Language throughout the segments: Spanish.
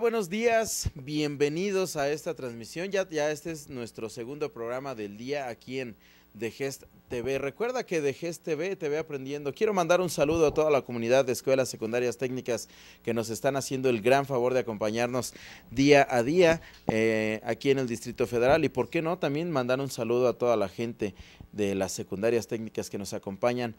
Buenos días, bienvenidos a esta transmisión. Ya, ya este es nuestro segundo programa del día aquí en The Gest TV. Recuerda que de GES TV, TV Aprendiendo, quiero mandar un saludo a toda la comunidad de escuelas secundarias técnicas que nos están haciendo el gran favor de acompañarnos día a día eh, aquí en el Distrito Federal y, ¿por qué no? También mandar un saludo a toda la gente de las secundarias técnicas que nos acompañan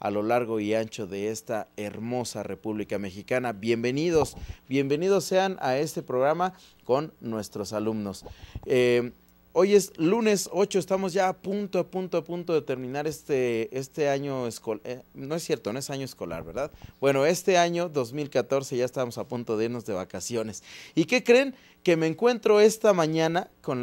a lo largo y ancho de esta hermosa República Mexicana. Bienvenidos, bienvenidos sean a este programa con nuestros alumnos. Eh, Hoy es lunes 8, estamos ya a punto, a punto, a punto de terminar este, este año escolar. Eh, no es cierto, no es año escolar, ¿verdad? Bueno, este año 2014 ya estamos a punto de irnos de vacaciones. ¿Y qué creen? Que me encuentro esta mañana con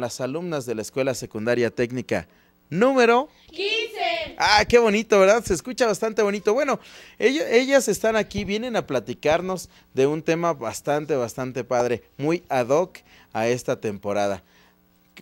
las alumnas de la Escuela Secundaria Técnica número 15. Ah, qué bonito, ¿verdad? Se escucha bastante bonito. Bueno, ellas, ellas están aquí, vienen a platicarnos de un tema bastante, bastante padre, muy ad hoc a esta temporada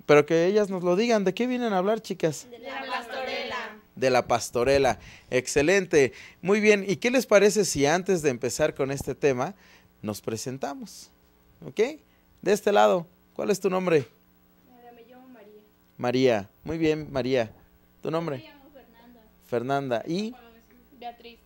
pero que ellas nos lo digan. ¿De qué vienen a hablar, chicas? De la pastorela. De la pastorela. Excelente. Muy bien. ¿Y qué les parece si antes de empezar con este tema nos presentamos? ¿Ok? De este lado. ¿Cuál es tu nombre? Me llamo María. María. Muy bien, María. ¿Tu nombre? Me llamo Fernanda. Fernanda. ¿Y? Beatriz.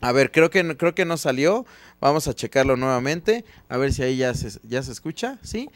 A ver, creo que, creo que no salió. Vamos a checarlo nuevamente. A ver si ahí ya se, ya se escucha. ¿Sí?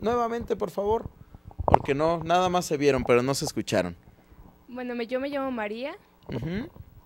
Nuevamente, por favor porque no, nada más se vieron, pero no se escucharon. Bueno, me, yo me llamo María.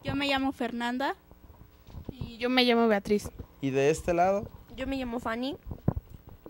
Yo me llamo Fernanda. Y yo me llamo Beatriz. ¿Y de este lado? Yo me llamo Fanny.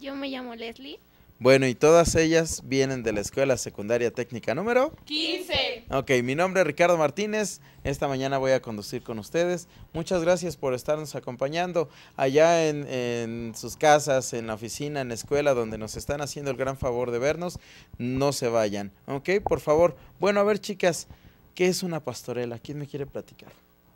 Yo me llamo Leslie. Bueno, y todas ellas vienen de la Escuela Secundaria Técnica número 15. Ok, mi nombre es Ricardo Martínez. Esta mañana voy a conducir con ustedes. Muchas gracias por estarnos acompañando allá en, sus casas, en la oficina, en la escuela, donde nos están haciendo el gran favor de vernos. No se vayan, ok, por favor. Bueno, a ver, chicas, ¿qué es una pastorela? ¿Quién me quiere platicar?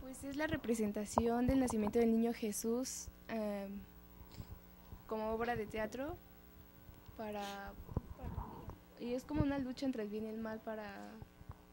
Pues es la representación del nacimiento del niño Jesús. Em, como obra de teatro para, y es como una lucha entre el bien y el mal para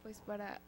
pues para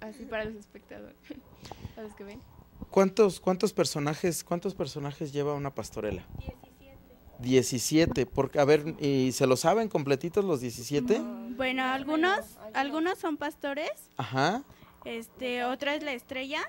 así para los espectadores para los que ven ¿Cuántos cuántos personajes cuántos personajes lleva una pastorela? 17. 17, porque a ver, ¿y se lo saben completitos los 17? Bueno, algunos algunos son pastores. Ajá. Este, otra es la estrella,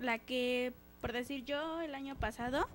la que por decir yo el año pasado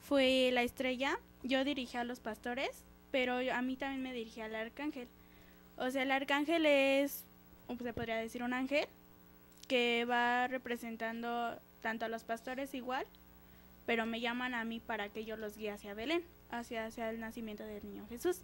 fue la estrella yo dirigí a los pastores, pero a mí también me dirigí al arcángel. O sea, el arcángel es, se podría decir, un ángel que va representando tanto a los pastores igual, pero me llaman a mí para que yo los guíe hacia Belén, hacia, hacia el nacimiento del niño Jesús.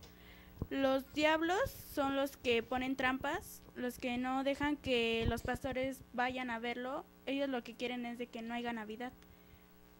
Los diablos son los que ponen trampas, los que no dejan que los pastores vayan a verlo. Ellos lo que quieren es de que no haya Navidad.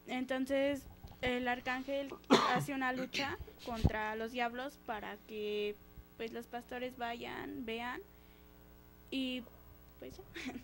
Entonces, el arcángel hace una lucha contra los diablos para que pues los pastores vayan, vean y pues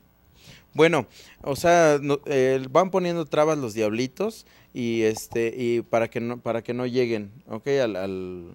Bueno, o sea, eh, van poniendo trabas los diablitos y este y para que no para que no lleguen, ¿ok? Al, al,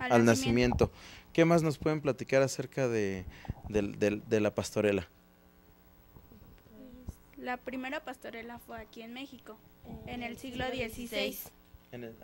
al, nacimiento. ¿Qué más nos pueden platicar acerca de, de la pastorela? La primera pastorela fue aquí en México. En el siglo XVI. ¿En el,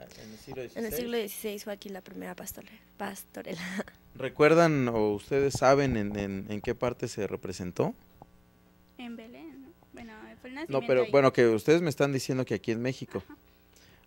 siglo XVI? En el siglo XVI fue aquí la primera pastorela. ¿Recuerdan o ustedes saben en, en, qué parte se representó? En Belén, ¿no? Bueno, fue el No, pero bueno, que ustedes me están diciendo que aquí en México.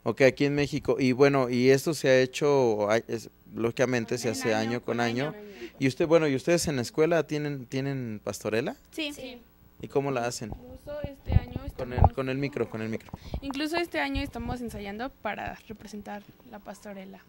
Ok, aquí en México. Y bueno, y esto se ha hecho, es, lógicamente se hace año, con año. Y usted, bueno, ¿y ustedes en la escuela tienen, tienen pastorela? Sí. sí. ¿Y cómo la hacen? Incluso este año con, el, con el micro, con el micro. Incluso este año estamos ensayando para representar la pastorela,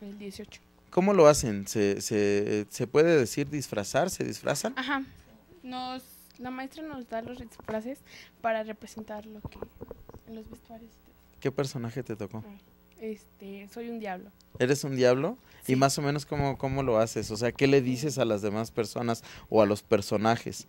el 18. ¿Cómo lo hacen? ¿Se, se, se puede decir disfrazar? ¿Se disfrazan? Ajá. Nos, la maestra nos da los disfraces para representar lo que en los vestuarios. ¿Qué personaje te tocó? Este, soy un diablo. ¿Eres un diablo? ¿Y más o menos cómo, cómo lo haces? O sea, ¿qué le dices a las demás personas o a los personajes?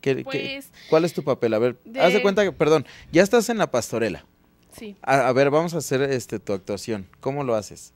Pues, ¿Cuál es tu papel? A ver, haz de cuenta que, perdón, ya estás en la pastorela. Sí. A, ver, vamos a hacer este tu actuación. ¿Cómo lo haces?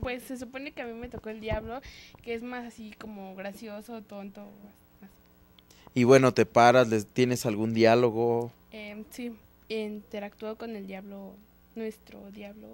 Pues se supone que a mí me tocó el diablo, que es más así como gracioso, tonto. Y bueno, te paras, les, ¿tienes algún diálogo? Eh, sí, interactúo con el diablo nuestro diablo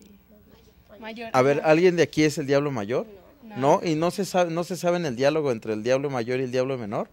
este, mayor. A ver. ¿alguien de aquí es el diablo mayor? No. ¿No? ¿Y no se sabe, no se sabe en el diálogo entre el diablo mayor y el diablo menor?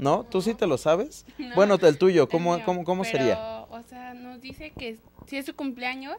¿No? ¿Tú sí te lo sabes? No. Bueno, el tuyo, El ¿cómo, mío, cómo, cómo pero, sería? O sea, nos dice que sí es su cumpleaños,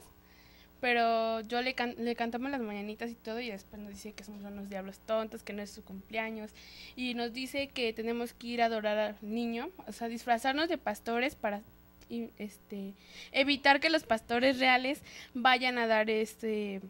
pero yo le, can- le cantamos las mañanitas y todo y después nos dice que somos unos diablos tontos, que no es su cumpleaños y nos dice que tenemos que ir a adorar al niño, o sea, disfrazarnos de pastores para y, este evitar que los pastores reales vayan a dar este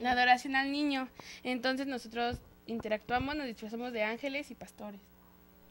la adoración al niño. Entonces nosotros interactuamos, nos disfrazamos de ángeles y pastores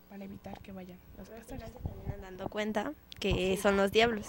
para evitar que vayan los pastores. terminan dando cuenta que son los diablos.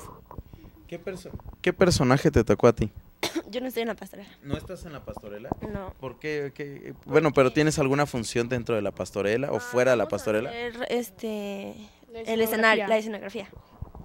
¿Qué, perso- ¿Qué personaje te tocó a ti? Yo no estoy en la pastorela. ¿No estás en la pastorela? No. ¿Por qué? qué? Bueno, pero ¿tienes alguna función dentro de la pastorela o fuera de la pastorela? este La el escenario, la escenografía.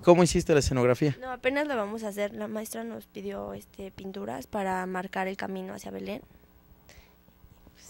¿Cómo hiciste la escenografía? No, apenas lo vamos a hacer. La maestra nos pidió este pinturas para marcar el camino hacia Belén.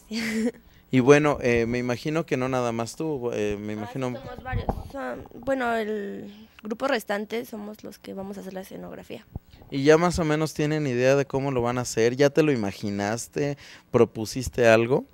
Y bueno, eh, me imagino que no nada más tú, eh, me Ah, imagino... somos varios. Son- bueno, el grupo restante somos los que vamos a hacer la escenografía. Y ya más o menos tienen idea de cómo lo van a hacer, ya te lo imaginaste, propusiste algo.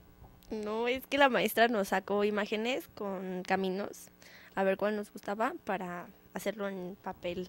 No, es que la maestra nos sacó imágenes con caminos a ver cuál nos gustaba para hacerlo en papel.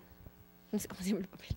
No sé cómo se llama el papel.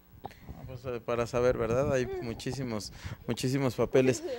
Ah, pues, eh, para saber, ¿verdad? Hay muchísimos, muchísimos papeles.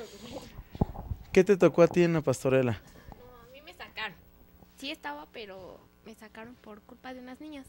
¿Qué te tocó a ti en la pastorela? No, a mí me sacaron. Sí estaba, pero me sacaron por culpa de unas niñas.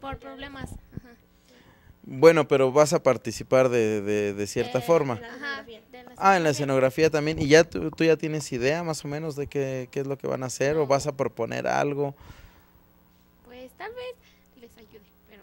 Por problemas. Ajá. Bueno, pero vas a participar de, de- de cierta Eh, forma. Ajá. de la Ah, en la escenografía. escenografía también. ¿Y ya tú, tú ya tienes idea más o menos de qué, qué es lo que van a hacer o vas a proponer algo? Pues tal vez les ayude, pero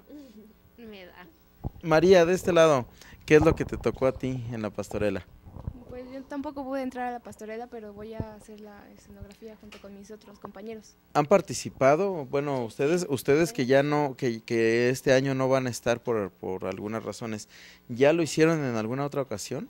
me da. María, de este lado, ¿qué es lo que te tocó a ti en la pastorela? Tampoco pude entrar a la pastorela, pero voy a hacer la escenografía junto con mis otros compañeros. ¿Han participado? Bueno, ustedes, ustedes que ya no, que, que este año no van a estar por, por algunas razones, ¿ya lo hicieron en alguna otra ocasión?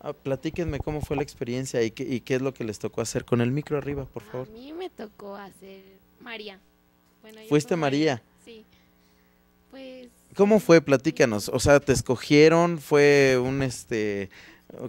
Ah, platíquenme cómo fue la experiencia y qué, y qué es lo que les tocó hacer con el micro arriba, por favor. A mí me tocó hacer María. Bueno, ¿Fuiste fui María? Sí. Pues ¿Cómo fue? Platícanos. O sea, ¿te escogieron? ¿Fue un este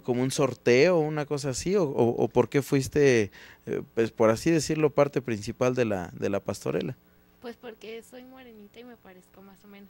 como un sorteo, una cosa así? ¿O, o- o por qué fuiste, eh, pues por así decirlo, parte principal de la, de la pastorela? pues porque soy morenita y me parezco más o menos.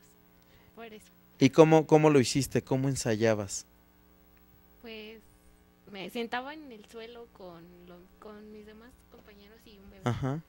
Por eso. ¿Y cómo, cómo lo hiciste? ¿Cómo ensayabas? Pues me sentaba en el suelo con, lo- con mis demás compañeros y un bebé. Ajá.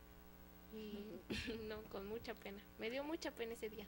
Y no, con mucha pena. Me dio mucha pena ese día.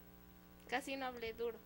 Casi no hablé duro.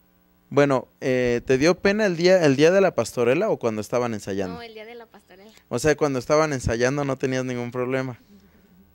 Bueno, eh, ¿te dio pena el día, el día de la pastorela o cuando estaban ensayando? No, el día de la pastorela. O sea, cuando estaban ensayando no tenías ningún problema.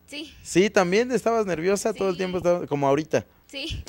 Sí, Sí, también estabas nerviosa todo el tiempo, como ahorita. sí.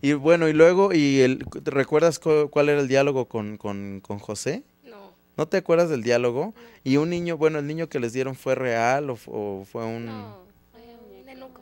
Y bueno, y luego, y el, ¿te ¿recuerdas cu- cuál era el diálogo con, con, con José? No, ¿No te acuerdas del diálogo? Y un niño, bueno, el niño que les dieron fue real o, fu- o fue un, no. Fue un enuco.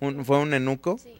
un- fue un enuco. Sí.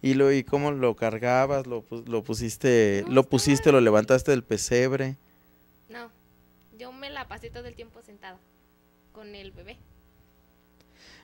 Y lo y cómo lo cargabas, lo, lo pusiste, No, lo estaba- pusiste, lo levantaste del pesebre. No. Yo me la pasé todo el tiempo sentada con el bebé.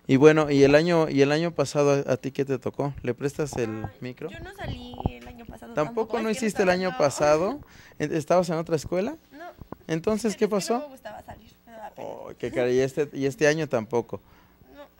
Y bueno, y el año y el año pasado a, a ti qué te tocó? ¿Le prestas el Ay, micro? Yo no salí el año pasado. Tampoco no es que hiciste el año no. pasado. ¿En- ¿Estabas en otra escuela? No. Entonces, ¿qué que No pasó? me gustaba salir. me daba pena. Oh, qué cara, y este y este año tampoco.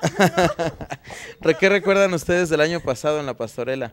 No. ¿Re- ¿Qué recuerdan ustedes del año pasado en la pastorela?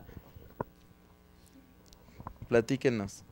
Platíquenos.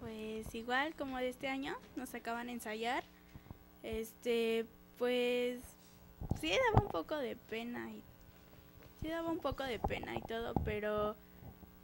Pues igual como de este año nos acaban de ensayar. Este, pues sí daba un poco de pena y sí daba un poco de pena y todo, pero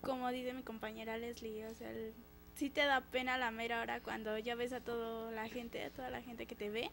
como dice mi compañera Leslie, o sea, el- sí te da pena la mera hora cuando ya ves a toda la gente, a toda la gente que te ve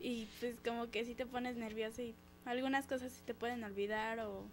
y pues como que sí te pones nervioso y algunas cosas sí te pueden olvidar o,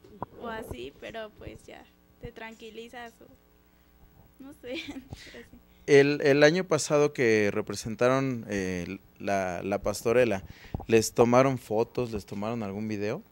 o así, pero pues ya te tranquilizas o no sé, pero sí. El, el año pasado que representaron eh, la, la pastorela, ¿les tomaron fotos, les tomaron algún video?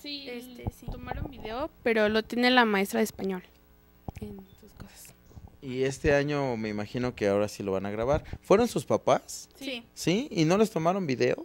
Sí, Este, sí. tomaron video, pero lo tiene la maestra de español en sus cosas. Y este año me imagino que ahora sí lo van a grabar. ¿Fueron sus papás? Sí. ¿Sí? ¿Y no les tomaron video?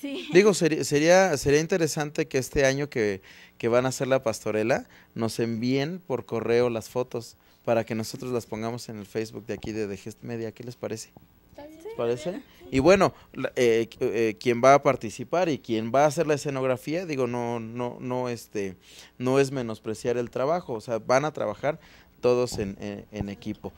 Sí. Digo, sería, sería, sería interesante que este año que, que van a hacer la pastorela nos envíen por correo las fotos para que nosotros las pongamos en el Facebook de aquí de The Gest Media. ¿Qué les parece? ¿Les parece? Y bueno, la- eh, eh, quien va a participar y quien va a hacer la escenografía, digo, no, no, no, este, no es menospreciar el trabajo, o sea, van a trabajar todos en, en- en equipo.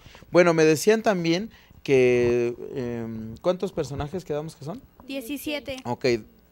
Bueno, me decían también que, em, ¿cuántos personajes quedamos que son? 17. Ok,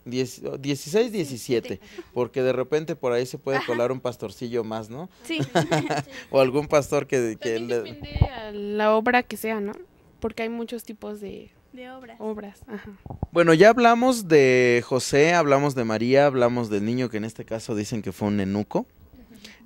10 16, 17, porque de repente por ahí se puede colar un pastorcillo más, ¿no? Sí. O algún pastor que, que le- depende a la obra que sea, ¿no? Porque hay muchos tipos de de obras. obras. Ajá. Bueno, ya hablamos de José, hablamos de María, hablamos del niño que en este caso dicen que fue un nenuco.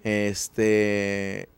Este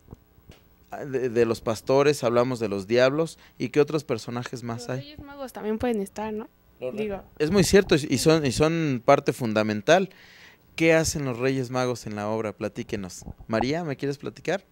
de, de los pastores, hablamos de los diablos y qué otros personajes más Los hay. Reyes Magos también pueden estar, ¿no? Digo, Es muy cierto y y son y son parte fundamental. ¿Qué hacen los Reyes Magos en la obra? Platíquenos. María, ¿me quieres platicar?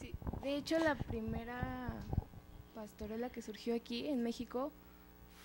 Sí, de hecho la primera pastorela que surgió aquí en México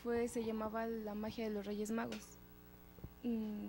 fue se llamaba La magia de los Reyes Magos. Mm,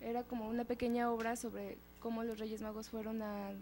era como una pequeña obra sobre cómo los Reyes Magos fueron a-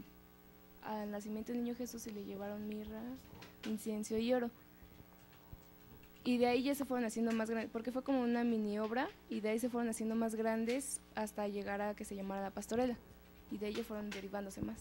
al nacimiento del niño Jesús y le llevaron mirra, incienso y oro. Y de ahí ya se fueron haciendo más grandes, porque fue como una mini obra, y de ahí se fueron haciendo más grandes hasta llegar a que se llamara la pastorela. Y de ahí ya fueron derivándose más.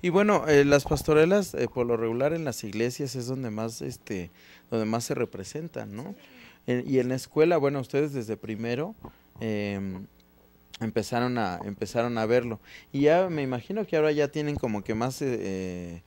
Y bueno, eh, las pastorelas eh, por lo regular en las iglesias es donde más este donde más se representan, ¿no? En- y en la escuela, bueno, ustedes desde primero em, empezaron a empezaron a verlo y ya me imagino que ahora ya tienen como que más eh, eh,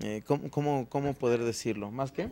eh, ¿cómo, cómo, cómo poder decirlo? ¿Más qué?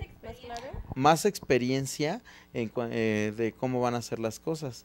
Más experiencia en, eh, de cómo van a hacer las cosas.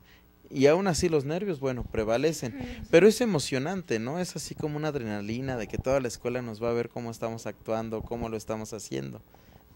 Y aún así los nervios, bueno, prevalecen. Pero es emocionante, ¿no? Es así como una adrenalina de que toda la escuela nos va a ver cómo estamos actuando, cómo lo estamos haciendo,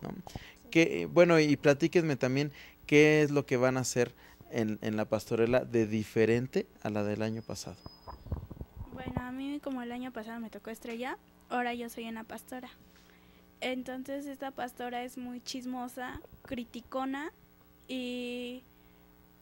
¿no? Que, bueno, y platíquenme también qué es lo que van a hacer en, en la pastorela de diferente a la del año pasado. Bueno, a mí como el año pasado me tocó estrella, ahora yo soy una pastora. Entonces esta pastora es muy chismosa, criticona y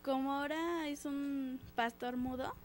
como ahora es un pastor mudo,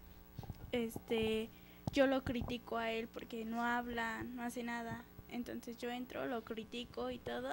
este, yo lo critico a él porque no habla, no hace nada. Entonces yo entro, lo critico y todo.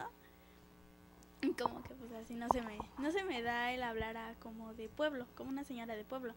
Como que pues así no se me, no se me da el hablar a como de pueblo, como una señora de pueblo.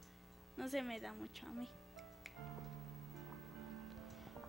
No se me da mucho a mí.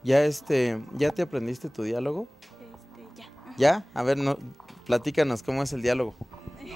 Ya este, ¿ya te aprendiste tu diálogo? Este, ya. ¿Ya? A ver, no, platícanos cómo es el diálogo. Ay,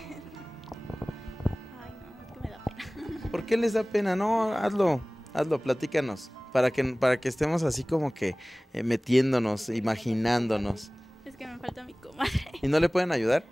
no, es que me da pena. ¿Por qué les da pena? No, hazlo, hazlo, platícanos. Para que, para que estemos así como que eh, metiéndonos, imaginándonos. Es que me falta mi comadre. ¿Y no le pueden ayudar?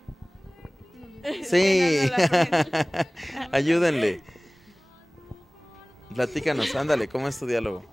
Sí. Ayúdenle. Platícanos, ándale, ¿cómo es tu diálogo?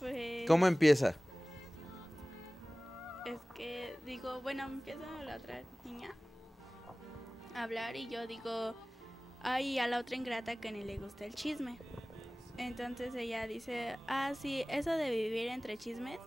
Pues, ¿Cómo empieza? Es que digo, bueno, empieza la otra niña a hablar y yo digo, ay, a la otra ingrata que ni le gusta el chisme. Entonces ella dice, ah, sí, eso de vivir entre chismes.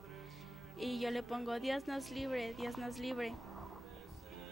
Y yo le pongo, Dios nos libre, Dios nos libre.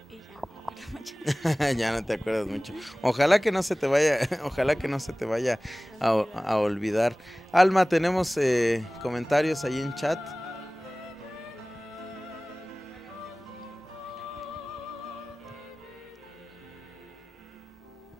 Y ya, ya no te acuerdas mucho. Ojalá que no se te vaya, ojalá que no se te vaya a, olvidar. Alma, tenemos eh, comentarios ahí en chat.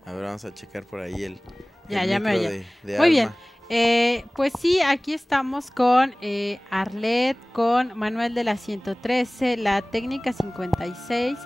A ver, vamos a checar por ahí el, Ya, el ya me oye. Muy bien. Eh, pues sí, aquí estamos con eh, Arlet, con Manuel de la 113, la técnica 56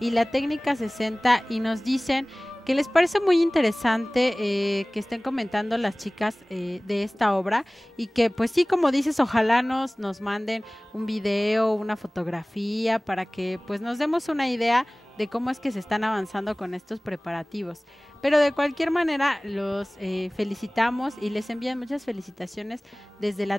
y la técnica 60 y nos dicen que les parece muy interesante eh, que estén comentando las chicas eh, de esta obra y que pues sí, como dices, ojalá nos, nos manden un video, una fotografía para que pues nos demos una idea de cómo es que se están avanzando con estos preparativos. Pero de cualquier manera los eh, felicitamos y les envían muchas felicitaciones desde la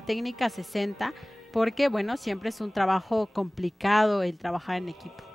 técnica 60 porque bueno, siempre es un trabajo complicado el trabajar en equipo.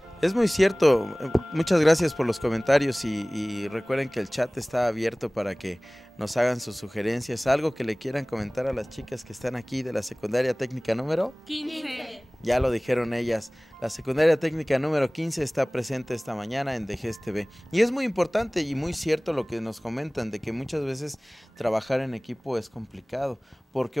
Es muy cierto. Muchas gracias por los comentarios y, y recuerden que el chat está abierto para que nos hagan sus sugerencias, algo que le quieran comentar a las chicas que están aquí de la secundaria técnica número 15. Ya lo dijeron ellas. La secundaria técnica número 15 está presente esta mañana en TV. Y es muy importante y muy cierto lo que nos comentan de que muchas veces trabajar en equipo es complicado. Porque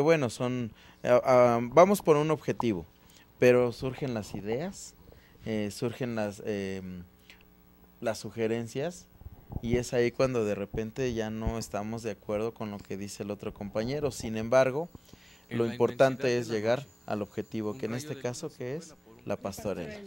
bueno, son... ah, ah, vamos por un objetivo, pero surgen las ideas, eh, surgen las, em, las sugerencias y es ahí cuando de repente ya no estamos de acuerdo con lo que dice el otro compañero. Sin embargo, En lo importante es llegar noche, al objetivo, que en este caso que es la pastorela.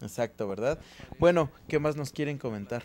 Exacto, ¿verdad? Bueno, ¿qué más nos quieren comentar?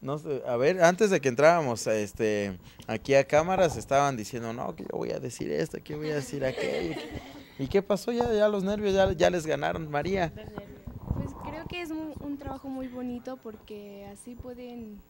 No sé, a ver, antes de que entrábamos este, aquí a cámaras, estaban diciendo, no, que yo voy a decir esto, que voy a decir aquello. ¿Y qué pasó? Ya, ya los nervios ya, ya les ganaron, María. Pues creo que es un, un trabajo muy bonito porque así pueden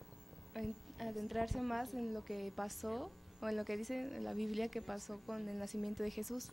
en- adentrarse más en lo que pasó o en lo que dice la Biblia que pasó con el nacimiento de Jesús.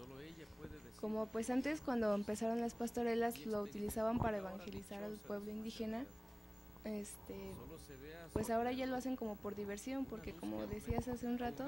Como pues antes cuando empezaron las pastorelas lo utilizaban para evangelizar al pueblo indígena, este, pues ahora ya lo hacen como por diversión porque como decías hace un rato,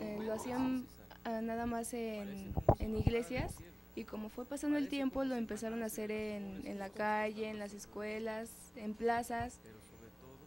eh, lo hacían ah, nada más en, en iglesias. y como fue pasando el tiempo lo empezaron a hacer en, en la calle, en las escuelas, en plazas.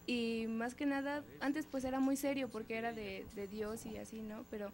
Y más que nada antes pues era muy serio porque era de, de Dios y así, ¿no? Pero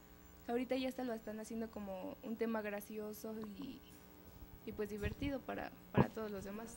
ahorita ya hasta lo están haciendo como un tema gracioso y, y pues divertido para, para todos los demás.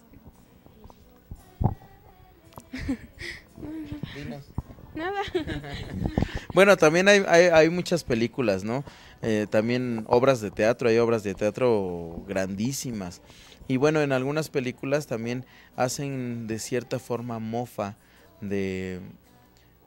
Nada. Bueno, también hay, hay, hay muchas películas, ¿no? Eh, también obras de teatro, hay obras de teatro grandísimas. Y bueno, en algunas películas también hacen de cierta forma mofa de,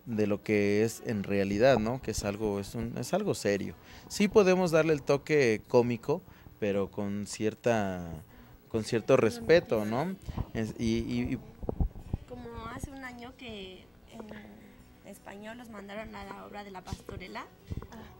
de lo que es en realidad, ¿no? Que es algo, es, un, es algo serio. Sí podemos darle el toque cómico, pero con cierta con cierto respeto, ¿no? Es- y, y- y Como hace un año que español los mandaron a la obra de la pastorela,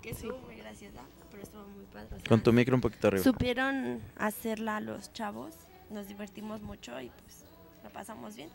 que estuvo muy graciosa, pero estuvo muy padre. o sea, con tu micro un poquito arriba. Supieron hacerla los chavos, nos divertimos mucho y pues la pasamos bien.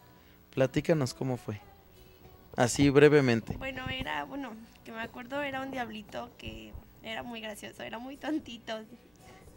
Platícanos cómo fue. Así brevemente. Bueno, era, bueno, que me acuerdo era un diablito que era muy gracioso, era muy tontito,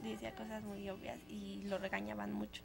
decía cosas muy obvias y lo regañaban mucho.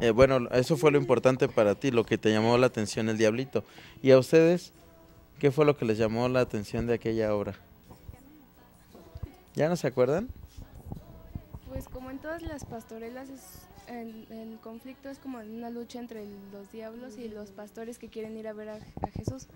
Eh, bueno, eso fue lo importante para ti, lo que te llamó la atención el diablito. ¿Y a ustedes qué fue lo que les llamó la atención de aquella obra? ¿Ya no se acuerdan? Pues como en todas las pastorelas, es, el, el conflicto es como una lucha entre los diablos y los pastores que quieren ir a ver a, a Jesús.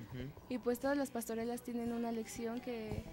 Y pues todas las pastorelas tienen una lección que,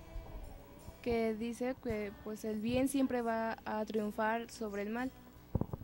que dice que pues el bien siempre va a triunfar sobre el mal.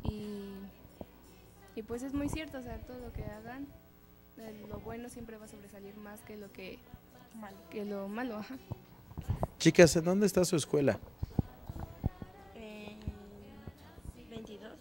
Y, y pues es muy cierto, o sea, todo lo que hagan, eh, lo bueno siempre va a sobresalir más que lo que, que lo malo. Ajá. Chicas, ¿en dónde está su escuela? Eh, 22.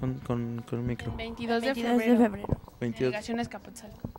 Con, con, con micro. 22 de 22 de febrero. febrero. 22, Delegación Escapotzalco.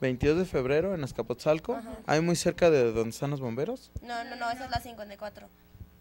22 de febrero en Azcapotzalco. Ajá. ¿Hay muy cerca de donde están los bomberos? No, no, no, esa es la 54.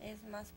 Es más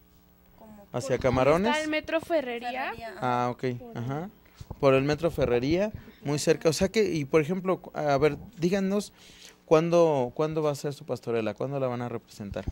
como... ¿Hacia Está Camarones? el Metro Ferrería. Ferrería. Ah, ok. Ajá. Por el metro Ferrería, muy cerca. O sea que, y por ejemplo, a ver, díganos cuándo, cuándo va a ser su pastorela, cuándo la van a representar.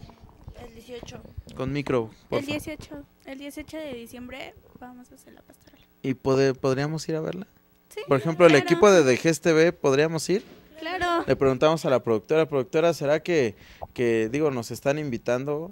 El 18. Con micro, por El favor. 18, el 18 de diciembre vamos a hacer la pastorela. ¿Y pode- podríamos ir a verla? Sí, Por ejemplo, el equipo de DGS TV, ¿podríamos ir? Claro. Le preguntamos a la productora, productora, ¿será que, que, digo, nos están invitando?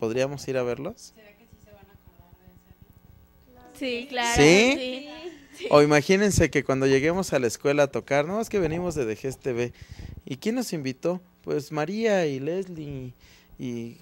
¿Podríamos ir a verlos? Sí, claro. ¿Sí? O imagínense que cuando lleguemos a la escuela a tocar, no, es que venimos de TV. ¿Y quién nos invitó? Pues María y Leslie y...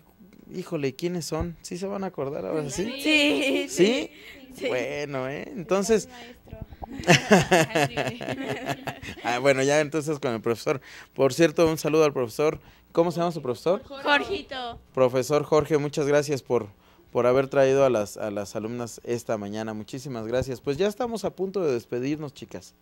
Híjole, ¿quiénes son? ¿Sí se van a acordar ahora sí? Sí. ¿Sí? Sí. Bueno, ¿eh? Entonces, Maestro. ah, bueno, ya entonces con el profesor. Por cierto, un saludo al profesor. ¿Cómo se llama su profesor? Jorgito. Profesor Jorge, muchas gracias por, por haber traído a las, a las alumnas esta mañana. Muchísimas gracias. Pues ya estamos a punto de despedirnos, chicas.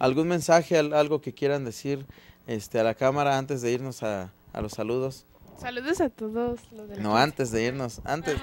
¿Algún mensaje, al- algo que quieran decir este, a la cámara antes de irnos a, a los saludos? Saludos a todos los de la No, clase. antes de irnos. Antes.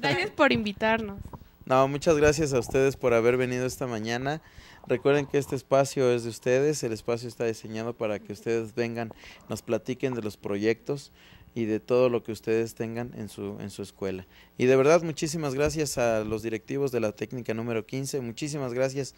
Gracias por invitarnos. No, muchas gracias a ustedes por haber venido esta mañana. Recuerden que este espacio es de ustedes, el espacio está diseñado para que ustedes vengan, nos platiquen de los proyectos y de todo lo que ustedes tengan en su, en su escuela. Y de verdad, muchísimas gracias a los directivos de la técnica número 15, muchísimas gracias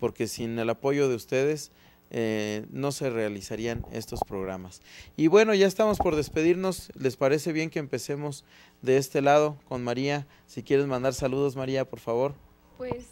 porque sin el apoyo de ustedes eh, no se realizarían estos programas. Y bueno, ya estamos por despedirnos, ¿les parece bien que empecemos de este lado con María? Si quieres mandar saludos, María, por favor. Pues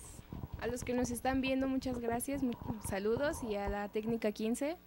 a los que nos están viendo, muchas gracias, saludos y a la técnica 15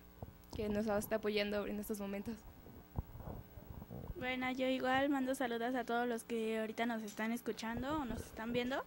que nos está apoyando en estos momentos. Bueno, yo igual mando saludos a todos los que ahorita nos están escuchando o nos están viendo.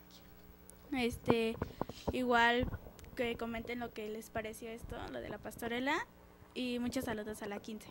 Este, igual que comenten lo que les pareció esto, lo de la pastorela. Y muchos saludos a la 15.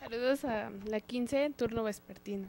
Saludos a la 15, turno vespertino.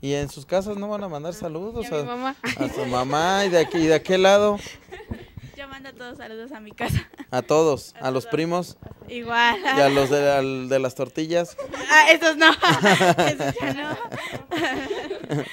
Y en sus casas no van a mandar saludos Y a mi a, mamá. a su mamá y de aquí y de aquel lado, Yo mando todos saludos a mi casa. a todos, A a los primos Igual. y a los de, al- de las tortillas. Ah, esos no. esos ya no.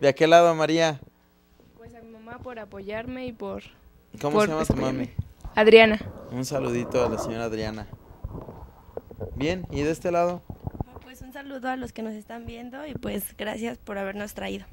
De aquel lado, María. Pues a mi mamá por apoyarme y por ¿Cómo Por se llama tu mami? Adriana. Un saludito a la señora Adriana. Bien, ¿y de este lado? Pues un saludo a los que nos están viendo y pues gracias por habernos traído.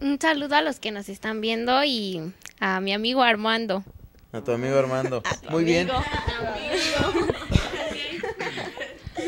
Un saludo a los que nos están viendo y a mi amigo Armando. A tu amigo Armando. Muy bien.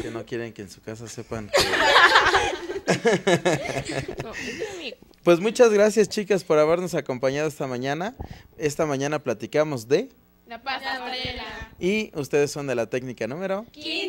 Que no quieren que en su casa sepan. que- Pues muchas gracias chicas por habernos acompañado esta mañana. Esta mañana platicamos de... La pastorela. Y ustedes son de la técnica número 15.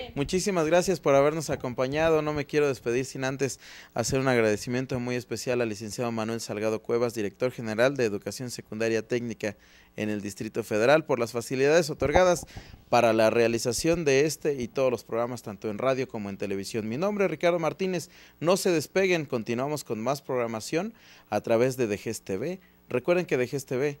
Muchísimas gracias por habernos acompañado. No me quiero despedir sin antes hacer un agradecimiento muy especial al licenciado Manuel Salgado Cuevas, director general de Educación Secundaria Técnica en el Distrito Federal, por las facilidades otorgadas para la realización de este y todos los programas, tanto en radio como en televisión. Mi nombre es Ricardo Martínez. No se despeguen, continuamos con más programación a través de Dejes TV. Recuerden que Dejes TV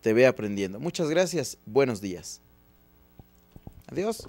te ve aprendiendo. Muchas gracias. Buenos días. Adiós.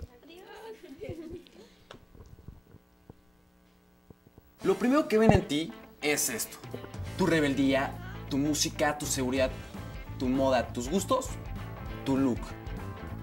Lo primero que ven en ti es esto. Tu rebeldía, tu música, tu seguridad, tu moda, tus gustos, tu look.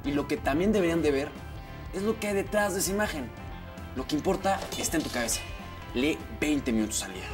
Y lo que también deberían de ver es lo que hay detrás de esa imagen. Lo que importa está en tu cabeza. Lee 20 minutos al día.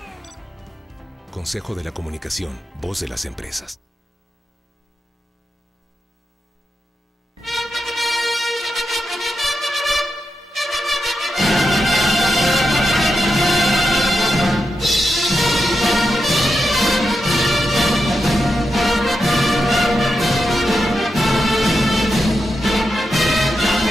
Consejo de la Comunicación, voz de las empresas.